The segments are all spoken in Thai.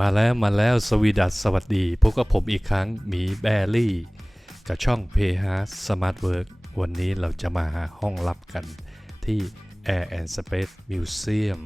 มาแล้วมาแล้วสวีดัสสวัสดีพบกับผมอีกครั้งมีแบรี่ กับช่อง p h a Smart Work วันนี้เราจะมาหาห้องลับกันที่ Air and Space Museum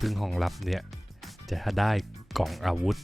ซึ่งห้องลับเนี่ย จะได้กล่องอาวุธ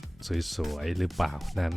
สวยๆ หรือเปล่านั้น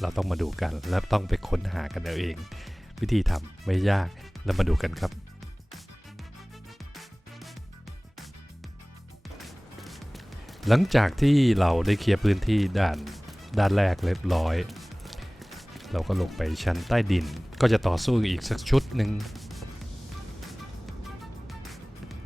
เราต้องมาดูกัน และต้องไปค้นหากันเอาเอง วิธีทำไม่ยากแล้วมาดูกันครับ หลังจากที่เราได้เคลียร์พื้นที่ด้านด้านแรกเรียบร้อย เราก็ลงไปชั้นใต้ดินก็จะต่อสู้อีกสักชุดหนึ่ง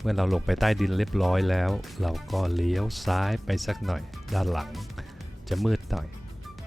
เมื่อเราลงไปใต้ดินเรียบร้อยแล้ว เราก็เลี้ยวซ้ายไปสักหน่อยด้านหลัง จะมืดหน่อย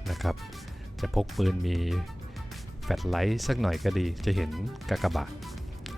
นะครับ จะพกปืนมีแฟลชไลท์สักหน่อยก็ดี จะเห็นกากบาท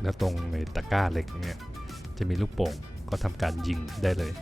แล้วตรงในตะกร้าเหล็กเนี่ยจะมีลูกโป่งก็ทำการยิงได้เลย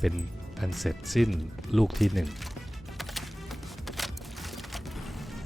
เป็นอันเสร็จสิ้นลูกที่หนึ่ง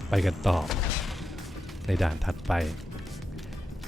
ไปกันต่อ ในด่านถัดไป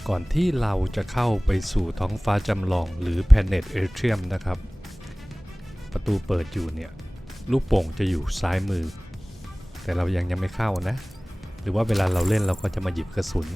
ก่อนที่เราจะเข้าไปสู่ท้องฟ้าจำลองหรือ Planet Atrium นะครับ ประตูเปิดอยู่เนี่ย ลูกโป่งจะอยู่ซ้ายมือ แต่เรายังยังไม่เข้านะ หรือว่าเวลาเราเล่นเราก็จะมาหยิบกระสุน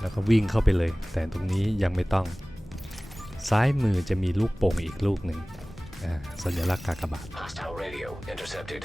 แล้วก็วิ่งเข้าไปเลย แต่ตรงนี้ยังไม่ต้อง ซ้ายมือจะมีลูกโป่งอีกลูกหนึ่ง สัญลักษณ์กากบาท Hostile radio intercepted.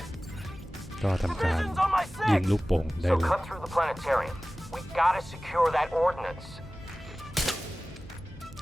ก็ทำการ Visions on my ยิง six. ลูกโป่งได้ So เลย cut through the planetarium. We gotta secure that ordnance.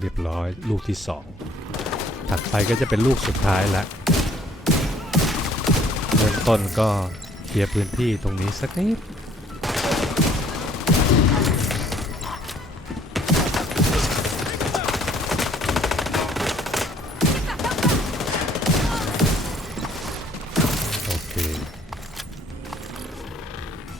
เรียบร้อยลูกที่2ถัดไปก็จะเป็นลูกสุดท้ายแล้วเริ่มต้นก็เคลียร์พื้นที่ตรงนี้สักนิด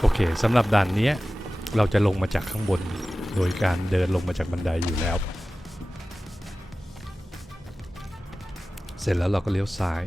โอเคสำหรับด่านนี้เราจะลงมาจากข้างบนโดยการเดินลงมาจากบันไดอยู่แล้ว เสร็จแล้วเราก็เลี้ยวซ้าย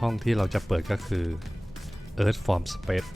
ห้องที่เราจะเปิดก็คือ Earth Form Space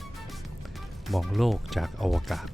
มองโลกจากอวกาศ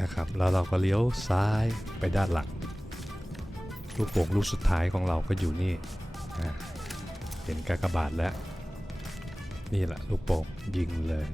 นะครับ แล้วเราก็เลี้ยวซ้ายไปด้านหลัง ลูกโป่งลูกสุดท้ายของเราก็อยู่นี่ เห็นกากบาทแล้ว นี่แหละลูกโป่งยิงเลย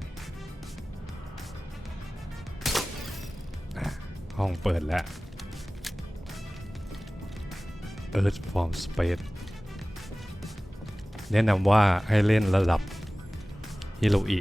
ห้องเปิดแล้ว Earth Form Space แนะนำว่าให้เล่นระดับฮิโรอิ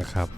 นะครับ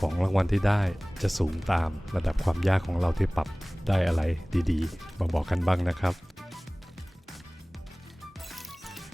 ของรางวัลที่ได้จะสูงตามระดับความยากของเราที่ปรับได้อะไรดีๆ มาบอกกันบ้างนะครับ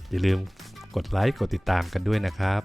อย่าลืมกดไลค์กดติดตามกันด้วยนะครับ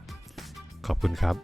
ขอบคุณครับ